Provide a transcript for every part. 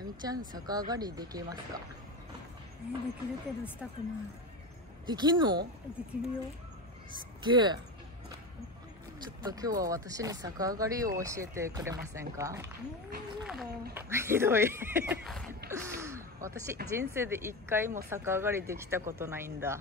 なみちゃん逆上がりできますか？えーできるけどしたくなできんの？いできるよ。すっげえ。ちょっと今日は私に逆上がりを教えてくれませんか？えー、ひどい。私人生で一回も逆上がりできたことないんだ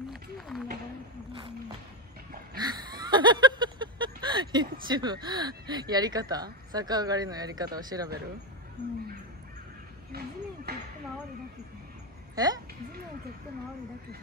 YouTube やり方？逆上がりのやり方を調べる？うん。地面蹴って回るだけじえゃん。地面蹴って回るだけじ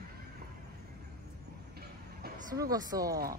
それがさちょ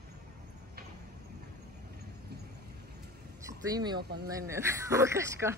っと意味わかんないんだよね。昔から。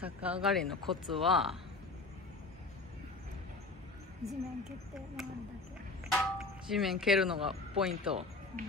逆上がりのコツはゃん地面蹴って回るだけ。地面蹴るのがポイント。うん。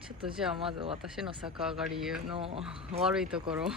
ちょっとじゃあまず私の逆上がりの 悪いところを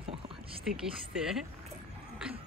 指摘して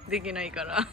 できないから。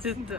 ちょっと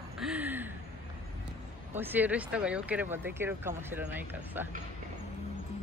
教える人が良ければできるかもしれないからさ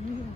うん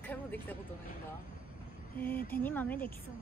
一回もできたことないんだ。えー、手に豆できそう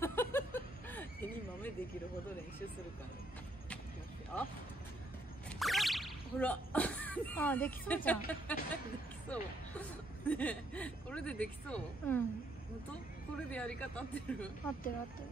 手に豆できるほど練習するから。ほら。あーできそうじゃん。できそう。ねえ。これでできそう？うん。本当？これでやり方合ってる？合ってる合ってる。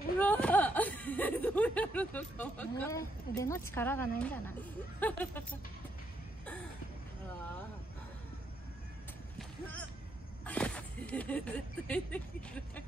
ほらどうやるのかわかんない、え。ー、腕の力がないんじゃないあー絶対できない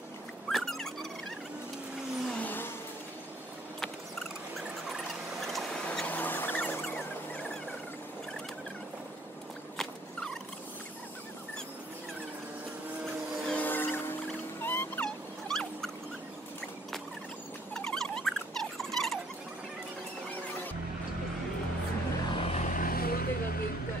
腕が限界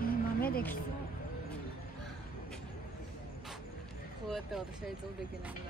えー、豆できそうこうやって私はいつもできないんだ。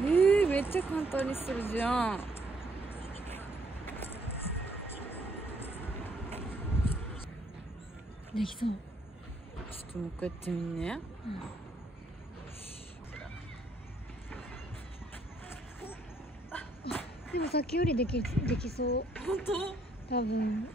えー、めっちゃ簡単にするじゃん。できそう。ちょっともう一回やってみん。ねでもさっきよりできできそう。本当？多分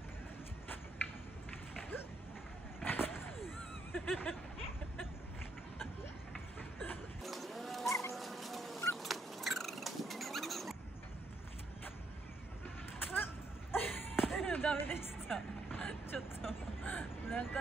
ダメでしたちょっとなんか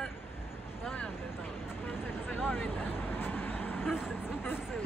ダメなんだよ多分この高さが悪いんだよ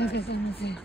すいません。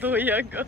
どうや顔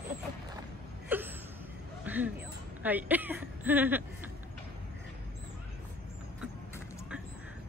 はい。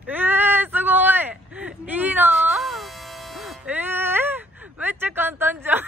えー、すごい。いいな。えー、めっちゃ簡単じゃん。い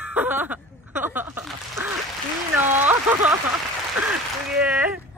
いな。すげえ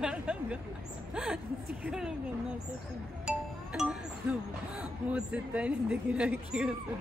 力が力がなさすぎもう絶対にできない。気がする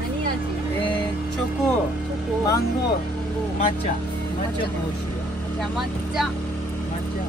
何味えー、チョコ、マンゴー、抹茶。抹茶も美味しい。よ。じゃあ抹茶抹茶。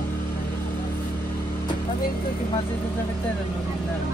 食べるとき混ぜて食べたら飲みになるね。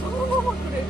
そのままくれ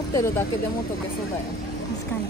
持ってるだけでも溶けそうだよ。確かに。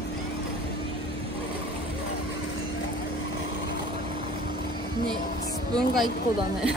ねスプーンが1個だね。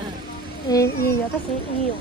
えいいよ私いいよ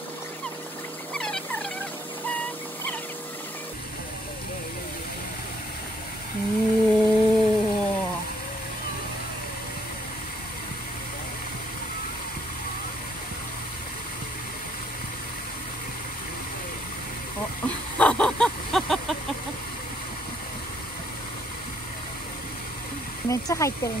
めっちゃ入ってるね。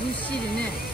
ずっしりね。